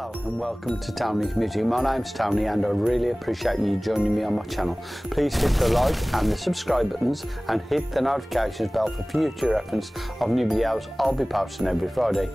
Hello and welcome to Tony's Music. My name's Tony and I really appreciate you joining me on my channel. Please hit the like and the subscribe buttons and hit the notifications bell for future reference of new videos I'll be posting every Friday.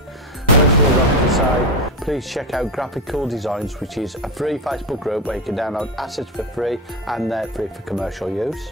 First of all, like say please check out Graphic Cool Designs which is a free Facebook group where you can download assets for free and they're free for commercial use.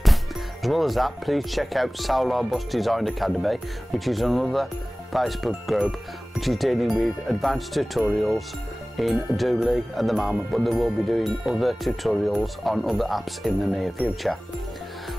As well as that, please check out Solar Bus Design Academy which is another Facebook group which is dealing with advanced tutorials in Doodly at the moment, but they will be doing other tutorials on other apps in the near future.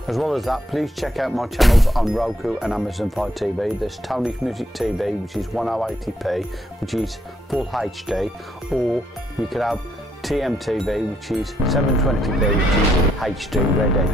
As well as that, please check out my channels on Roku and Amazon Fire TV. There's Tony's Music TV, which is 1080p, which is full HD, or you could have TMTV, which is 720p, which is HD ready.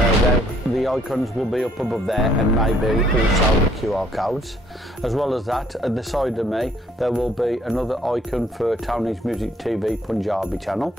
Uh, the icons will be up above there and maybe also the QR codes. As well as that, at the side of me, there will be another icon for Tony's Music TV Punjabi channel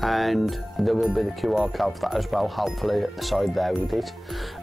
and there will be the QR code for that as well, hopefully at the side there with it.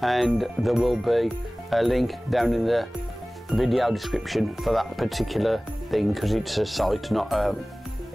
And there will be a link down in the video description for that particular thing because it's a site, not a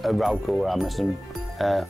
a or Amazon uh,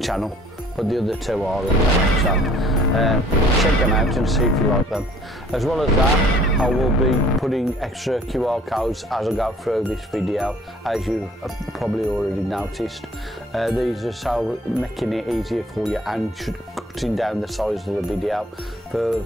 channel, but the other two are on uh, check them out and see if you like them. As well as that, I will be putting extra QR codes as I go through this video, as you probably already noticed. Uh, these are so making it easier for you and cutting down the size of the video for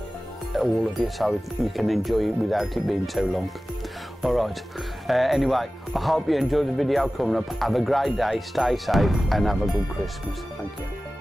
all of you so you can enjoy it without it being too long. Alright, uh, anyway, I hope you enjoyed the video coming up. Have a great day, stay safe and have a good Christmas. Thank you.